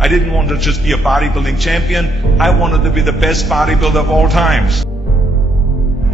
I didn't want to just be a bodybuilding champion. I wanted to be the best bodybuilder of all times.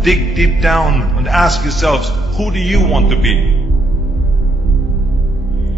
Dig deep down and ask yourselves, who do you want to be?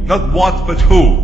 Not what, but who.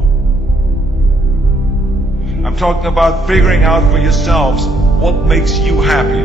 I'm talking about figuring out for yourselves what makes you happy.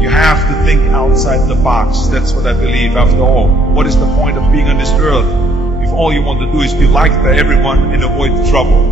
You have to think outside the box. That's what I believe. After all, what is the point of being on this earth if all you want to do is be liked by everyone and avoid trouble?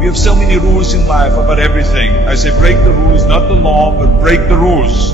We have so many rules in life about everything. I say break the rules, not the law, but break the rules.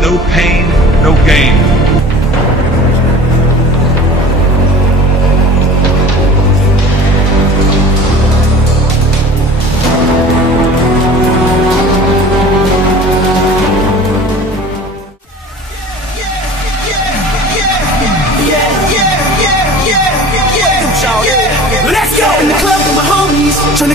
No pain, no gain.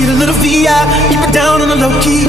Get a little VI, keep it down on the low key.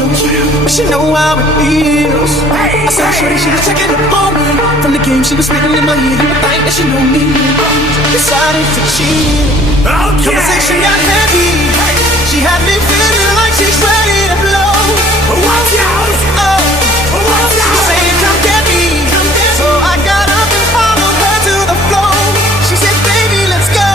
But she know how it feels. I said, shorty, she was checking on me. From the game, she was spitting in my ear. You would think that she knew me. Decided to cheat.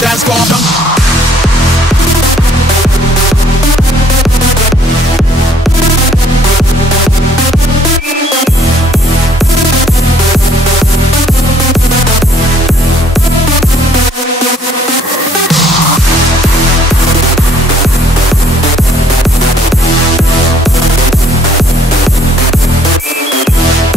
dance floor.